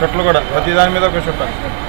షర్ట్లు కూడా. ప్రతి దాని మీద ఒక షర్ట్.